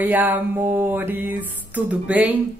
Oi, amores, tudo bem?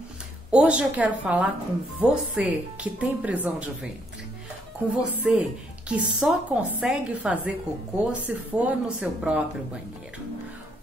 Hoje eu quero falar com você que tem prisão de ventre, com você que só consegue fazer cocô se for no seu próprio banheiro,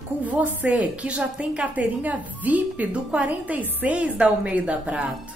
com você que já tem carteirinha VIP do 46 da Almeida Prato,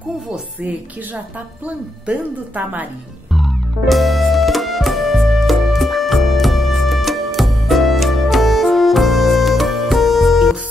com você que já tá plantando tamarindo.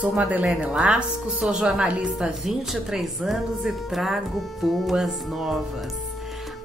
Sou Madelene Lasco, sou jornalista há 23 anos e trago boas novas.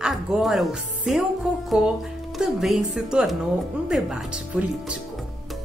Agora o seu cocô também se tornou um debate político.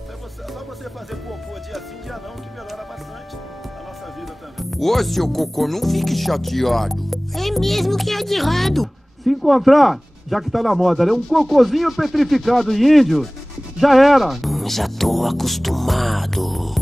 É você, só você fazer cocô dia sim, dia não, que melhora bastante a nossa vida também. Ô, seu cocô, não fique chateado. É mesmo que é de errado. Se encontrar, já que tá na moda, né? Um cocôzinho petrificado de índio, já era. Já tô acostumado.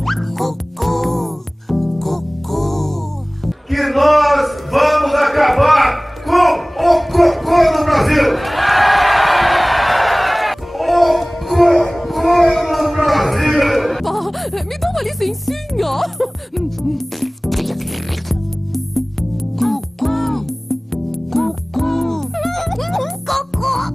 Me dá uma licencinha.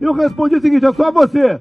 Eu respondi o seguinte: é só você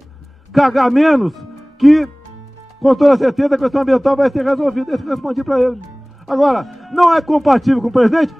cagar menos que, com toda certeza, a questão ambiental vai ser resolvida. Eu respondi para eles. Agora, não é compatível com o presidente?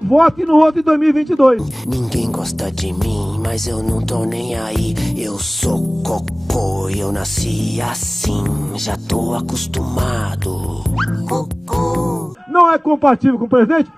Vote no outro em 2022. Ninguém gosta de mim, mas eu não tô nem aí. Eu sou cocô, eu nasci assim. Já tô acostumado. Cocô. Não é compatível com o presidente?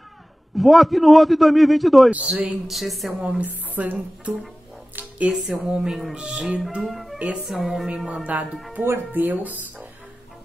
Vote no outro em 2022. Gente, esse é um homem santo, esse é um homem ungido, esse é um homem mandado por Deus,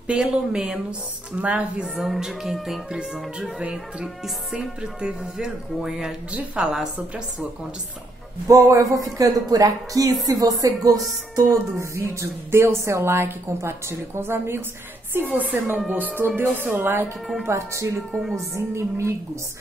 pelo menos na visão de quem tem prisão de ventre e sempre teve vergonha de falar sobre a sua condição. Bom, eu vou ficando por aqui. Se você gostou do vídeo, dê o seu like, compartilhe com os amigos. Se você não gostou, dê o seu like, compartilhe com os inimigos.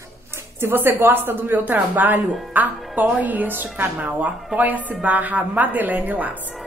Se você gosta do meu trabalho, apoie este canal. Apoia-se barra Madelene Lasco.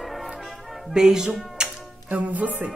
Beijo, amo vocês.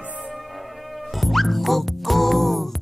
Cocô,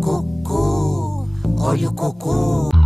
cocô. Olha o cocô.